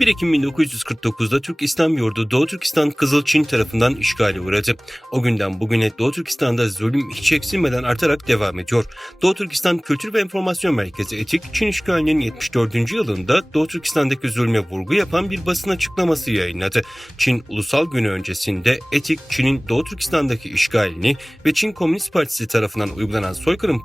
1 Ekim 1949'da Türk İslam Yurdu Doğu Türkistan Kızıl Çin tarafından işgale uğradı. O günden bugüne Doğu Türkistan'da zulüm hiç eksilmeden artarak devam ediyor. Doğu Türkistan Kültür ve İnformasyon Merkezi Etik, Çin işgalinin 74. yılında Doğu Türkistan'daki zulme vurgu yapan bir basın açıklaması yayınladı. Çin Ulusal Günü öncesinde Etik, Çin'in Doğu Türkistan'daki işgalini ve Çin Komünist Partisi tarafından uygulanan soykırım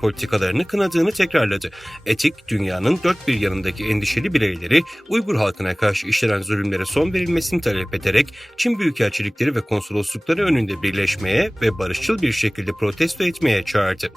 politikalarını kınadığını tekrarladı. Etik, dünyanın dört bir yanındaki endişeli bireyleri Uygur halkına karşı işlenen zulümlere son verilmesini talep ederek Çin büyükelçilikleri ve konsoloslukları önünde birleşmeye ve barışçıl bir şekilde protesto etmeye çağırdı.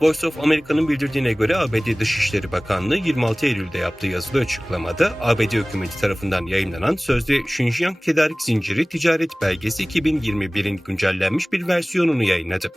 Voice of America'nın bildirdiğine göre ABD Dışişleri Bakanlığı 26 Eylül'de yaptığı yazılı açıklamada ABD hükümeti tarafından yayınlanan sözde Xinjiang Tedarik Zinciri Ticaret Belgesi 2021'in güncellenmiş bir versiyonunu yayınladı.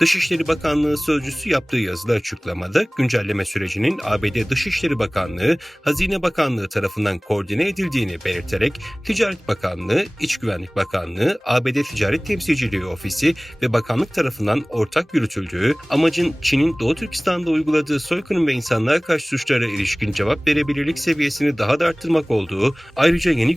Dışişleri Bakanlığı sözcüsü yaptığı yazılı açıklamada güncelleme sürecinin ABD Dışişleri Bakanlığı, Hazine Bakanlığı tarafından koordine edildiğini belirterek Ticaret Bakanlığı, İç Güvenlik Bakanlığı, ABD Ticaret Temsilciliği Ofisi ve bakanlık tarafından ortak yürütüldüğü amacın Çin'in Doğu Türkistan'da uyguladığı soykırım ve insanlığa karşı suçlara ilişkin cevap verebilirlik seviyesini daha da arttırmak olduğu, ayrıca yeni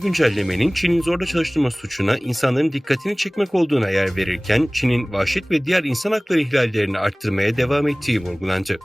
güncellemenin Çin'in zorla çalıştırma suçuna insanların dikkatini çekmek olduğuna yer verirken Çin'in vahşet ve diğer insan hakları ihlallerini arttırmaya devam ettiği vurgulandı.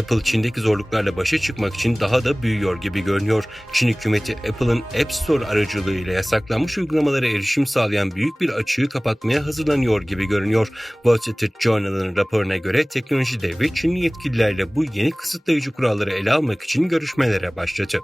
Apple Çin'deki zorluklarla başa çıkmak için daha da büyüyor gibi görünüyor. Çin hükümeti Apple'ın App Store aracılığıyla yasaklanmış uygulamalara erişim sağlayan büyük bir açığı kapatmaya hazırlanıyor gibi görünüyor. Wall Street Journal'ın raporuna göre teknoloji devi Çinli yetkililerle bu yeni kısıtlayıcı kuralları ele almak için görüşmelere başladı.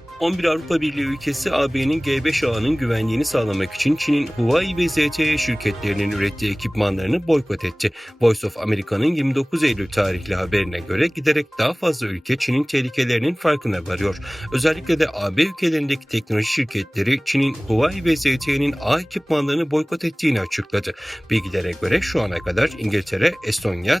11 Avrupa Birliği ülkesi AB'nin G5 ağının güvenliğini sağlamak için Çin'in Huawei ve ZTE şirketlerinin ürettiği ekipmanlarını boykot etti. Voice of America'nın 29 Eylül tarihli haberine göre giderek daha fazla ülke Çin'in tehlikelerinin farkına varıyor. Özellikle de AB ülkelerindeki teknoloji şirketleri Çin'in Huawei ve ZTE'nin ağ ekipmanlarını boykot ettiğini açıkladı. Bilgilere göre şu ana kadar İngiltere, Estonya,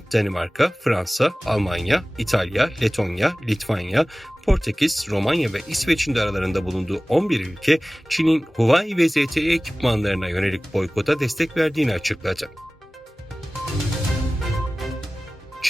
Danimarka, Fransa, Almanya, İtalya, Letonya, Litvanya, Portekiz, Romanya ve İsveç'in de aralarında bulunduğu 11 ülke Çin'in Huawei ve ZTE ekipmanlarına yönelik boykota destek verdiğini açıkladı.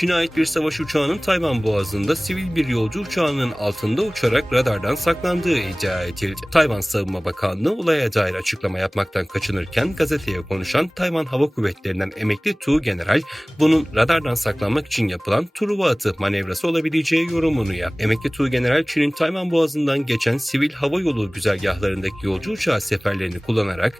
Çin'e ait bir savaş uçağının Tayvan Boğazı'nda sivil bir yolcu uçağının altında uçarak radardan saklandığı iddia edildi. Tayvan Savunma Bakanlığı olaya dair açıklama yapmaktan kaçınırken gazeteye konuşan Tayvan Hava Kuvvetleri'nden emekli Tu General bunun radardan saklanmak için yapılan Truva atı manevrası olabileceği yorumunu yaptı. Emekli Tu General Çin'in Tayvan Boğazı'ndan geçen sivil hava yolu güzergahlarındaki yolcu uçağı seferlerini kullanarak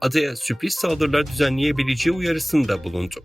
adaya sürpriz saldırılar düzenleyebileceği uyarısında bulundu.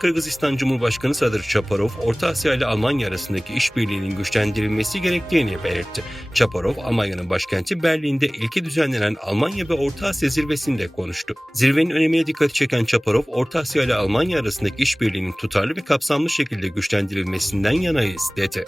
Kırgızistan Cumhurbaşkanı Sadır Çaparov, Orta Asya ile Almanya arasındaki işbirliğinin güçlendirilmesi gerektiğini belirtti. Çaparov, Almanya'nın başkenti Berlin'de ilki düzenlenen Almanya ve Orta Asya zirvesinde konuştu. Zirvenin önemine dikkat çeken Çaparov, Orta Asya ile Almanya arasındaki işbirliğinin tutarlı ve kapsamlı şekilde güçlendirilmesinden yanayız dedi.